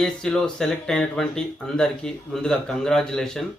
డిఎస్సిలో సెలెక్ట్ అయినటువంటి అందరికీ ముందుగా కంగ్రాచులేషన్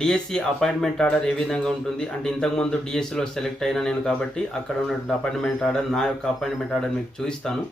డిఎస్సి అపాయింట్మెంట్ ఆర్డర్ ఏ విధంగా ఉంటుంది? అంటే ఇంతకుముందు డిఎస్సిలో సెలెక్ట్ అయినా నేను కాబట్టి అక్కడ ఉన్నటువంటి అపాయింట్మెంట్ ఆర్డర్ నా యొక్క అపాయింట్మెంట్ ఆర్డర్ మీకు చూపిస్తాను.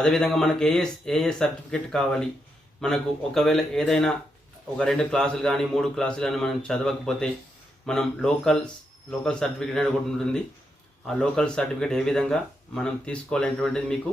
అదేవిధంగా మనకు ఏఎస్ ఏఏ సర్టిఫికేట్ కావాలి? మనకు ఒకవేళ ఏదైనా ఒక రెండు క్లాసులు కానీ మూడు క్లాసులు కానీ మనం చదవకపోతే మనం లోకల్ లోకల్ సర్టిఫికేట్ అనేది ఒకటి ఉంటుంది. ఆ లోకల్ సర్టిఫికేట్ ఏ విధంగా మనం తీసుకోవాలనేటువంటిది మీకు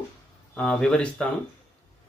వివరిస్తాను.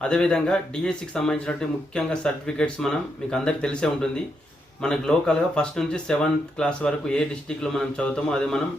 అదేవిధంగా డిఎస్సికి సంబంధించినటువంటి ముఖ్యంగా సర్టిఫికేట్స్ మనం మీకు అందరికి తెలిసే ఉంటుంది. మనకు లోకల్గా ఫస్ట్ నుంచి సెవెంత్ క్లాస్ వరకు ఏ డిస్టిక్లో మనం చదువుతామో అది మనం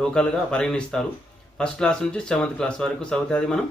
లోకల్గా పరిగణిస్తారు. ఫస్ట్ క్లాస్ నుంచి సెవెంత్ క్లాస్ వరకు చదివితే అది మనం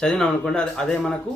చదివినాం అనుకోండి అదే అదే మనకు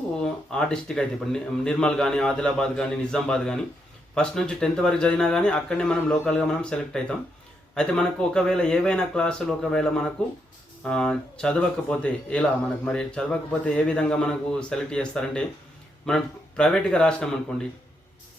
ఆ డిస్టిక్ అయితే. ఇప్పుడు నిర్మల్ కానీ ఆదిలాబాద్ కానీ నిజామాబాద్ కానీ ఫస్ట్ నుంచి టెన్త్ వరకు చదివినా కానీ అక్కడనే మనం లోకల్గా మనం సెలెక్ట్ అవుతాం. అయితే మనకు ఒకవేళ ఏవైనా క్లాసులు ఒకవేళ మనకు చదవకపోతే ఎలా మనకు మరి చదవకపోతే ఏ విధంగా మనకు సెలెక్ట్ చేస్తారంటే మనం ప్రైవేట్గా రాసినాం అనుకోండి.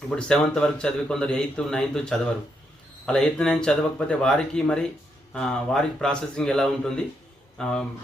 ఇప్పుడు సెవెంత్ వరకు చదివి కొందరు ఎయిత్ నైన్త్ చదవరు. అలా ఎయిత్ నైన్త్ చదవకపోతే వారికి మరి వారికి ప్రాసెసింగ్ ఎలా ఉంటుంది?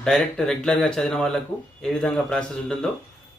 డైరెక్ట్ రెగ్యులర్గా చదివిన వాళ్ళకు ఏ విధంగా ప్రాసెస్ ఉంటుందో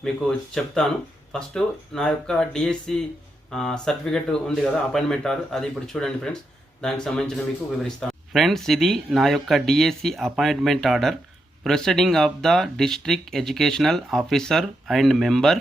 మీకు చెప్తాను. ఫస్ట్ నా యొక్క డిఎస్సి సర్టిఫికెట్ ఉంది కదా అపాయింట్మెంట్ ఆరు అది ఇప్పుడు చూడండి ఫ్రెండ్స్ దానికి సంబంధించిన మీకు వివరిస్తాను. ఫ్రెండ్స్ ఇది నా యొక్క DSC appointment order. Proceeding of the district educational officer and member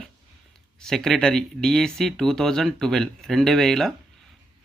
secretary DSC two thousand twelve రెండు వేల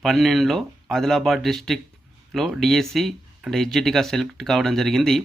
పన్నెండులో ఆదిలాబాద్ డిస్టిక్లో డిఎస్సి అంటే ఎగ్జిట్గా సెలెక్ట్ కావడం జరిగింది.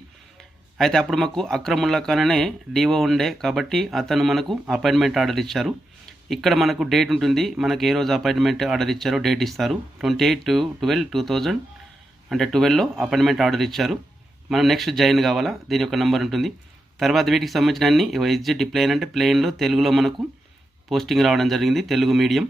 అయితే అప్పుడు మాకు అక్రముల్లా ఖాన్ డిఓ ఉండే కాబట్టి అతను మనకు అపాయింట్మెంట్ ఆర్డర్ ఇచ్చారు. ఇక్కడ మనకు డేట్ ఉంటుంది. మనకు ఏ రోజు అపాయింట్మెంట్ ఆర్డర్ ఇచ్చారో డేట్ ఇస్తారు. Twenty eight to twelve two thousand అంటే ట్వెల్వ్లో అపాయింట్మెంట్ ఆర్డర్ ఇచ్చారు. మనం నెక్స్ట్ జాయిన్ కావాలా? దీని యొక్క నెంబర్ ఉంటుంది. తర్వాత వీటికి సంబంధించిన అన్ని ఎస్జిటి ప్లేన్ అంటే ప్లేన్లో తెలుగులో మనకు పోస్టింగ్ రావడం జరిగింది తెలుగు మీడియం.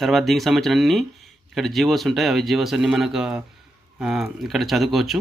తర్వాత దీనికి సంబంధించిన అన్ని ఇక్కడ జీవోస్ ఉంటాయి. అవి జీవోస్ అన్ని మనకు ఇక్కడ చదువుకోవచ్చు.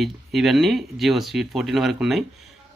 ఈ ఇవన్నీ జీవోస్ ఈ ఫోర్టీన్ వరకు ఉన్నాయి.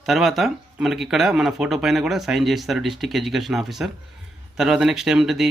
తర్వాత మనకి ఇక్కడ మన ఫోటో పైన కూడా సైన్ చేస్తారు డిస్ట్రిక్ట్ ఎడ్యుకేషన్ ఆఫీసర్ తర్వాత నెక్స్ట్ ఏముంటుంది?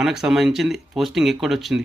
మనకు సంబంధించింది పోస్టింగ్ ఎక్కడ వచ్చింది?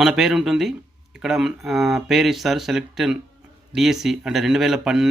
మన పేరు ఉంటుంది ఇక్కడ పేరు ఇస్తారు సెలెక్ట్ డిఎస్సి అంటే రెండు వేల పన్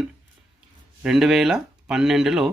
రెండు వేల పన్నెండులో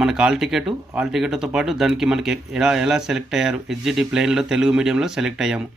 మనకు ఆల్ టికెట్ ఆల్ టికెట్తో పాటు దానికి మనకి ఎలా ఎలా సెలెక్ట్ అయ్యారు? హెచ్జిటి ప్లేన్లో తెలుగు మీడియంలో సెలెక్ట్ అయ్యాము.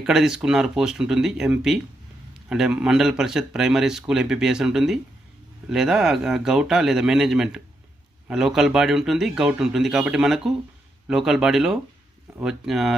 ఎక్కడ తీసుకున్నారు పోస్ట్ ఉంటుంది? ఎంపీ అంటే మండల పరిషత్ ప్రైమరీ స్కూల్ ఎంపీపీఎస్ ఉంటుంది. లేదా గౌటా లేదా మేనేజ్మెంట్. లోకల్ బాడీ ఉంటుంది గౌట్ ఉంటుంది. కాబట్టి మనకు లోకల్ బాడీలో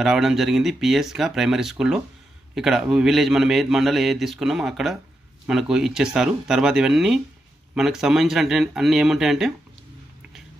రావడం జరిగింది పిఎస్గా ప్రైమరీ స్కూల్లో. ఇక్కడ విలేజ్ మనం ఏ మండలం ఏది తీసుకున్నామో అక్కడ మనకు ఇచ్చేస్తారు. తర్వాత ఇవన్నీ మనకు సంబంధించిన అన్నీ ఏముంటాయంటే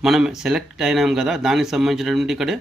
మనం సెలెక్ట్ అయినాం కదా దానికి సంబంధించినటువంటి ఇక్కడ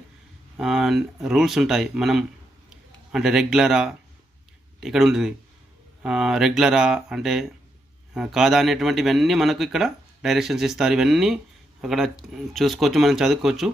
రూల్స్ ఉంటాయి. మనం అంటే రెగ్యులరా ఇక్కడ ఉంటుంది. రెగ్యులరా అంటే కాదా అనేటువంటి ఇవన్నీ మనకు ఇక్కడ డైరెక్షన్స్ ఇస్తారు. ఇవన్నీ అక్కడ చూసుకోవచ్చు మనం చదువుకోవచ్చు.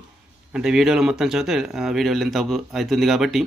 అంటే వీడియోలో మొత్తం చదివితే వీడియో లెంత్ అవుతుంది కాబట్టి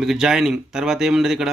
మీకు జాయినింగ్ తర్వాత ఏముండదు ఇక్కడ?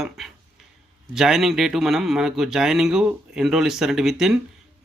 జాయినింగ్ డేటు మనం మనకు జాయినింగ్ ఎన్ని రోజులు ఇస్తారంటే విత్ ఇన్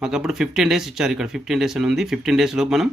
మాకు అప్పుడు ఫిఫ్టీన్ డేస్ ఇచ్చారు ఇక్కడ. ఫిఫ్టీన్ డేస్ అని ఉంది. ఫిఫ్టీన్ డేస్లో మనం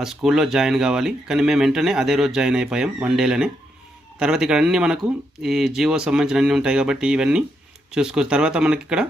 ఆ స్కూల్లో జాయిన్ కావాలి. కానీ మేము వెంటనే అదే రోజు జాయిన్ అయిపోయాం వన్ డేలోనే తర్వాత ఇక్కడ అన్నీ మనకు ఈ జియో సంబంధించిన అన్నీ ఉంటాయి కాబట్టి ఇవన్నీ చూసుకోవచ్చు. తర్వాత మనకి ఇక్కడ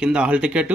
కింద హాల్ టికెట్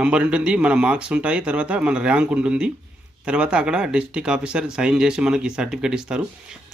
నంబర్ ఉంటుంది మన మార్క్స్ ఉంటాయి. తర్వాత మన ర్యాంక్ ఉంటుంది. తర్వాత అక్కడ డిస్టిక్ ఆఫీసర్ సైన్ చేసి మనకి సర్టిఫికేట్ ఇస్తారు.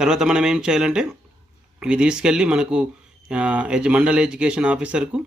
తర్వాత మనం ఏం చేయాలంటే ఇవి తీసుకెళ్ళి మనకు ఎజ్ మండల ఎడ్యుకేషన్ ఆఫీసర్కు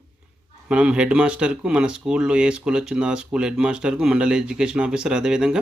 మనం హెడ్ మాస్టర్కు మన స్కూల్లో ఏ స్కూల్ వచ్చిందో ఆ స్కూల్ హెడ్ మాస్టర్కు మండల ఎడ్యుకేషన్ ఆఫీసర్ అదేవిధంగా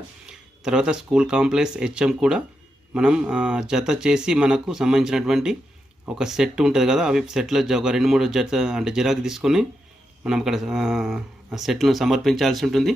తర్వాత స్కూల్ కాంప్లెక్స్ హెచ్ఎం కూడా మనం జత చేసి మనకు సంబంధించినటువంటి ఒక సెట్ ఉంటుంది కదా అవి సెట్లో ఒక రెండు మూడు జత అంటే జిరాక్ తీసుకొని మనం అక్కడ సెట్ను సమర్పించాల్సి ఉంటుంది.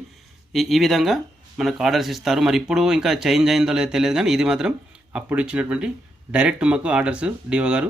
ఈ ఈ విధంగా మనకు ఆర్డర్స్ ఇస్తారు. మరి ఇప్పుడు ఇంకా చేంజ్ అయిందో లేదో తెలియదు కానీ ఇది మాత్రం అప్పుడు ఇచ్చినటువంటి డైరెక్ట్ మాకు ఆర్డర్స్ డిఓ గారు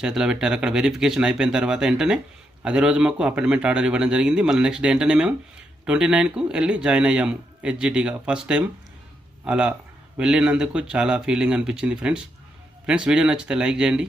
చేతిలో పెట్టారు. అక్కడ వెరిఫికేషన్ అయిపోయిన తర్వాత వెంటనే అదే రోజు మాకు అపాయింట్మెంట్ ఆర్డర్ ఇవ్వడం జరిగింది. మళ్ళీ నెక్స్ట్ డే వెంటనే మేము ట్వంటీ నైన్కు వెళ్ళి జాయిన్ అయ్యాము హెచ్జిటీగా ఫస్ట్ టైం అలా వెళ్ళినందుకు చాలా ఫీలింగ్ అనిపించింది ఫ్రెండ్స్ ఫ్రెండ్స్ వీడియో నచ్చితే లైక్ చేయండి.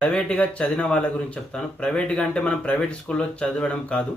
ప్రైవేట్గా చదివిన వాళ్ళ గురించి చెప్తాను. ప్రైవేట్గా అంటే మనం ప్రైవేట్ స్కూల్లో చదవడం కాదు.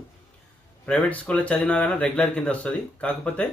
ప్రైవేట్ స్కూల్లో చదివినా కానీ రెగ్యులర్ కింద వస్తుంది. కాకపోతే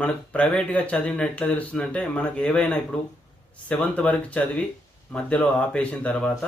మనకు ప్రైవేట్గా చదివిన ఎట్లా తెలుస్తుందంటే మనకు ఏవైనా ఇప్పుడు సెవెంత్ వరకు చదివి మధ్యలో ఆపేసిన తర్వాత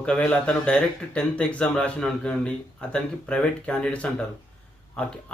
ఒకవేళ అతను డైరెక్ట్ టెన్త్ ఎగ్జామ్ రాసిన అనుకోండి అతనికి ప్రైవేట్ క్యాండిడేట్స్ అంటారు.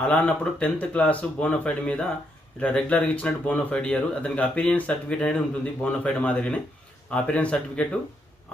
అలా అన్నప్పుడు టెన్త్ క్లాసు బోనఫైడ్ మీద ఇలా రెగ్యులర్గా ఇచ్చినట్టు బోనోఫైడ్ ఇయ్యారు. అతనికి అపీరియన్స్ సర్టిఫికేట్ అనేది ఉంటుంది బోనోఫైడ్ మాదిరిగానే అపీరియన్స్ సర్టిఫికేట్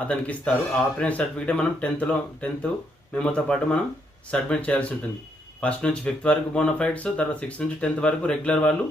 అతనికి ఇస్తారు. ఆ అపీరియన్స్ సర్టిఫికేట్ మనం టెన్త్లో టెన్త్ మెమోతో పాటు మనం సబ్మిట్ చేయాల్సి ఉంటుంది. ఫస్ట్ నుంచి ఫిఫ్త్ వరకు బోనోఫైడ్స్ తర్వాత సిక్స్త్ నుంచి టెన్త్ వరకు రెగ్యులర్ వాళ్ళు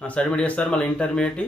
సబ్మిట్ చేస్తారు మళ్ళీ ఇంటర్మీడియట్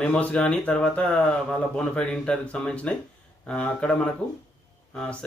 మెమోస్ కానీ తర్వాత వాళ్ళ బోనఫైడ్ ఇంటర్కి సంబంధించినవి అక్కడ మనకు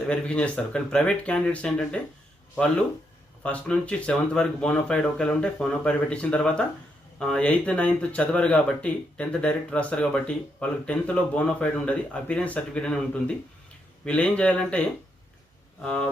వెరిఫికేషన్ చేస్తారు. కానీ ప్రైవేట్ క్యాండిడేట్స్ ఏంటంటే వాళ్ళు ఫస్ట్ నుంచి సెవెంత్ వరకు బోనోఫైడ్ ఒకవేళ ఉంటే బోనోఫైడ్ పెట్టించిన తర్వాత ఎయిత్ నైన్త్ చదవరు కాబట్టి టెన్త్ డైరెక్ట్ రాస్తారు కాబట్టి వాళ్ళకి టెన్త్లో బోనోఫైడ్ ఉండదు అపీరియన్స్ సర్టిఫికేట్ అని ఉంటుంది. వీళ్ళు ఏం చేయాలంటే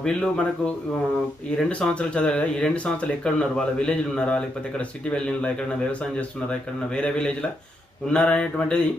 వీళ్ళు మనకు ఈ రెండు సంవత్సరాలు చదివారు ఈ రెండు సంవత్సరాలు ఎక్కడ ఉన్నారు వాళ్ళ విలేజ్లో ఉన్నారా? లేకపోతే ఇక్కడ సిటీ వెళ్ళినా ఎక్కడైనా వ్యవసాయం చేస్తున్నారా? ఎక్కడైనా వేరే విలేజ్లో ఉన్నారా అనేటువంటిది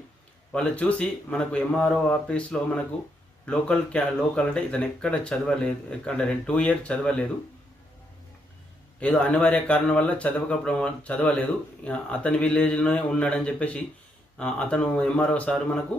వాళ్ళు చూసి మనకు ఎంఆర్ఓ ఆఫీస్లో మనకు లోకల్ క్యా లోకల్ అంటే ఇతను ఎక్కడ చదవలేదు ఎక్కడ టూ ఇయర్స్ చదవలేదు. ఏదో అనివార్య కారణం వల్ల చదవకపోవడం చదవలేదు. అతని విలేజ్లోనే ఉన్నాడని చెప్పేసి అతను ఎంఆర్ఓ సార్ మనకు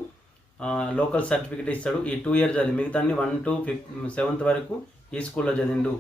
లోకల్ సర్టిఫికేట్ ఇస్తాడు. ఈ టూ ఇయర్ చదివి మిగతాన్ని వన్ టు ఫిఫ్త్ సెవెంత్ వరకు ఈ స్కూల్లో చదివిండు.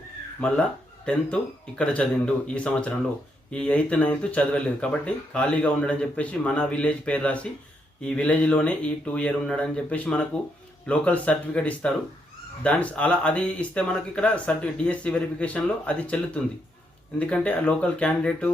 మళ్ళా టెన్త్ ఇక్కడ చదివిండు ఈ సంవత్సరంలో. ఈ ఎయిత్ నైన్త్ చదవలేదు. కాబట్టి ఖాళీగా ఉన్నాడని చెప్పేసి మన విలేజ్ పేరు రాసి ఈ విలేజ్లోనే ఈ టూ ఇయర్ ఉన్నాడని చెప్పేసి మనకు లోకల్ సర్టిఫికేట్ ఇస్తారు. దాని అలా అది ఇస్తే మనకి ఇక్కడ సర్టి డిఎస్సి వెరిఫికేషన్లో అది చెల్లుతుంది. ఎందుకంటే ఆ లోకల్ క్యాండిడేటు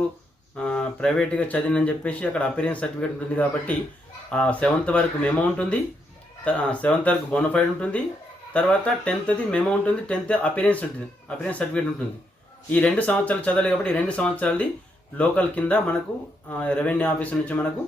ప్రైవేట్గా చదివినని చెప్పేసి అక్కడ అపీరియన్స్ సర్టిఫికేట్ ఉంటుంది కాబట్టి ఆ సెవెంత్ వరకు మెమో ఉంటుంది సెవెంత్ వరకు బోనఫైడ్ ఉంటుంది తర్వాత టెన్త్ది మెమో ఉంటుంది టెన్త్ అపీరియన్స్ ఉంటుంది అపీరియన్స్ సర్టిఫికేట్ ఉంటుంది. ఈ రెండు సంవత్సరాలు చదవాలి కాబట్టి రెండు సంవత్సరాలది లోకల్ కింద మనకు రెవెన్యూ ఆఫీస్ నుంచి మనకు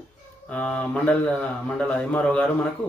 మండల్ మండల మండల ఎంఆర్ఓ గారు మనకు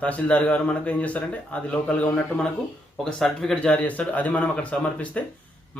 తహసీల్దార్ గారు మనకు ఏం చేస్తారంటే అది లోకల్గా ఉన్నట్టు మనకు ఒక సర్టిఫికేట్ జారీ చేస్తాడు. అది మనం అక్కడ సమర్పిస్తే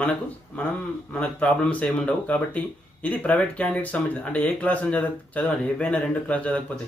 మనకు మనం మనకు ప్రాబ్లమ్స్ ఏముండవు. కాబట్టి ఇది ప్రైవేట్ క్యాండిడేట్ సంబంధించింది. అంటే ఏ క్లాస్ అని చదవ చదవండి. ఏవైనా రెండు క్లాస్ చదవకపోతే.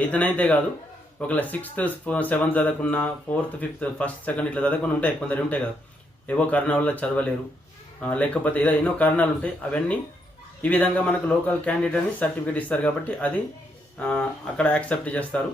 ఎయిత్ అయితే కాదు. ఒకవేళ సిక్స్త్ సెవెంత్ చదవకున్న ఫోర్త్ ఫిఫ్త్ ఫస్ట్ సెకండ్ ఇట్లా చదవకుండా ఉంటాయి. కొందరు ఉంటాయి కదా. ఏవో కారణాల వల్ల చదవలేరు. లేకపోతే ఏదో ఎన్నో కారణాలు ఉంటాయి. అవన్నీ ఈ విధంగా మనకు లోకల్ క్యాండిడేట్ అని సర్టిఫికేట్ ఇస్తారు కాబట్టి అది అక్కడ యాక్సెప్ట్ చేస్తారు.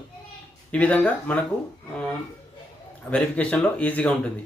ఈ విధంగా మనకు వెరిఫికేషన్లో ఈజీగా ఉంటుంది.